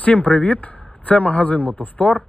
Всім привіт! Це магазин Мотостор.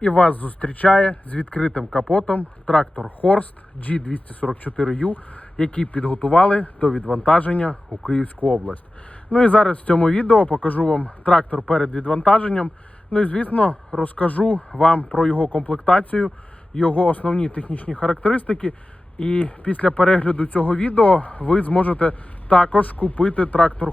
І вас зустрічає з відкритим капотом трактор Хорст G244U, який підготували до відвантаження у Київську область. Ну і зараз в цьому відео покажу вам трактор перед відвантаженням. Ну і звісно, розкажу вам про його комплектацію, його основні технічні характеристики. І після перегляду цього відео ви зможете також купити трактор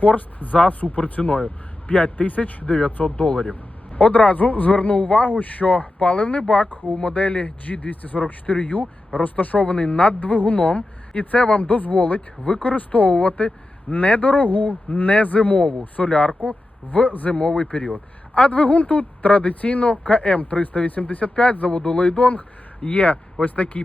Хорст за суперціною 5900 доларів. Одразу зверну увагу, що паливний бак у моделі G244U розташований над двигуном, і це вам дозволить використовувати недорогу, не зимову солярку в зимовий період. А двигун тут традиційно КМ385 заводу Лейдонг. Є ось такий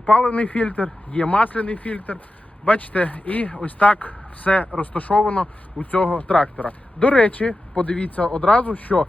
паливний фільтр, є масляний фільтр. Бачите, і ось так все розташовано у цього трактора. До речі, подивіться одразу, що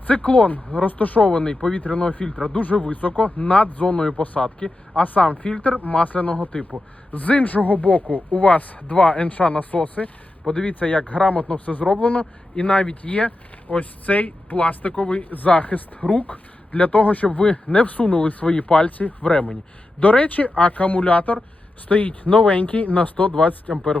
циклон розташований повітряного фільтра дуже високо над зоною посадки, а сам фільтр масляного типу. З іншого боку, у вас два НШ насоси. Подивіться, як грамотно все зроблено, і навіть є ось цей пластиковий захист рук для того, щоб ви не всунули свої пальці в ремені. До речі, акумулятор стоїть новенький на 120 Ампер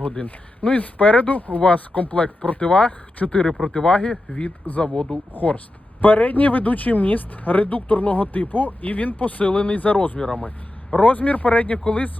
годин. Ну і спереду у вас комплект противаг, 4 противаги від заводу Хорст. Передній ведучий міст редукторного типу, і він посилений за розмірами. Розмір передніх коліс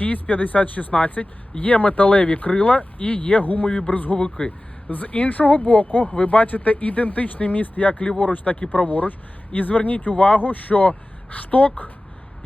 6,50-16, є металеві крила і є гумові бризговики. З іншого боку, ви бачите ідентичний міст як ліворуч, так і праворуч. І зверніть увагу, що шток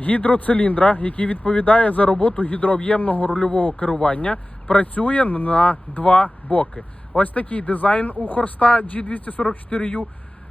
гідроциліндра, який відповідає за роботу гідрооб'ємного рульового керування, працює на два боки. Ось такий дизайн у Хорста G244U.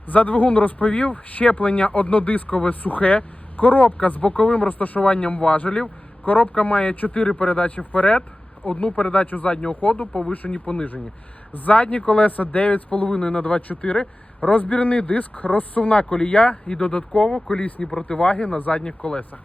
За двигун розповів, щеплення однодискове сухе, коробка з боковим розташуванням важелів. Коробка має 4 передачі вперед, одну передачу заднього ходу, повишені, понижені. Задні колеса 9,5 на 2,4, розбірний диск, розсувна колія і додатково колісні противаги на задніх колесах.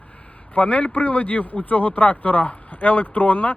Панель приладів у цього трактора електронна.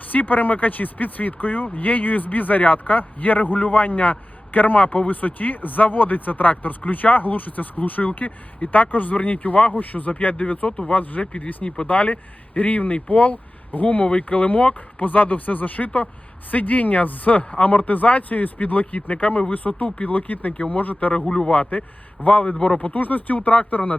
Всі перемикачі з підсвіткою, є USB-зарядка, є регулювання керма по висоті, заводиться трактор з ключа, глушиться з глушилки. І також зверніть увагу, що за 5900 у вас вже підвісні педалі, рівний пол, гумовий килимок, позаду все зашито. Сидіння з амортизацією, з підлокітниками. Висоту підлокітників можете регулювати. Вал відбору потужності у трактора на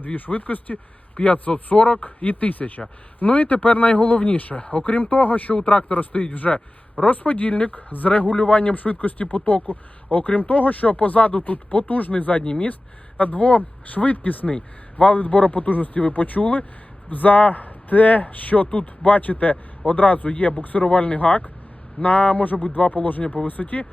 дві швидкості 540 і 1000. Ну і тепер найголовніше, окрім того, що у трактора стоїть вже розподільник з регулюванням швидкості потоку. Окрім того, що позаду тут потужний задній міст, а двошвидкісний вал відбору потужності ви почули. За те, що тут бачите, одразу є буксирувальний гак на може бути два положення по висоті.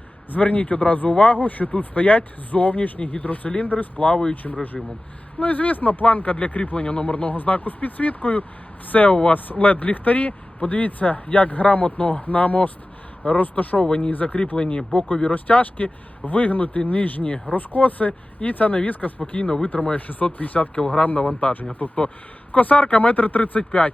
Зверніть одразу увагу, що тут стоять зовнішні гідроциліндри з плаваючим режимом. Ну і звісно, планка для кріплення номерного знаку з підсвіткою. Все у вас led ліхтарі. Подивіться, як грамотно на мост розташовані і закріплені бокові розтяжки, вигнуті нижні розкоси, і ця навіска спокійно витримає 650 кг навантаження. Тобто косарка 1,35 м,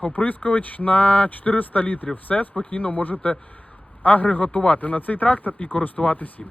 оприскувач на 400 літрів. Все спокійно можете агрегатувати на цей трактор і користуватись їм.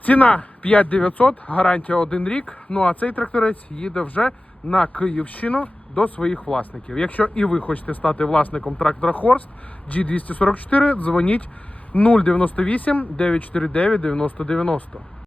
Ціна 5900, гарантія 1 рік. Ну а цей тракторець їде вже на Київщину до своїх власників. Якщо і ви хочете стати власником трактора Хорст G244, дзвоніть 098 949 9090.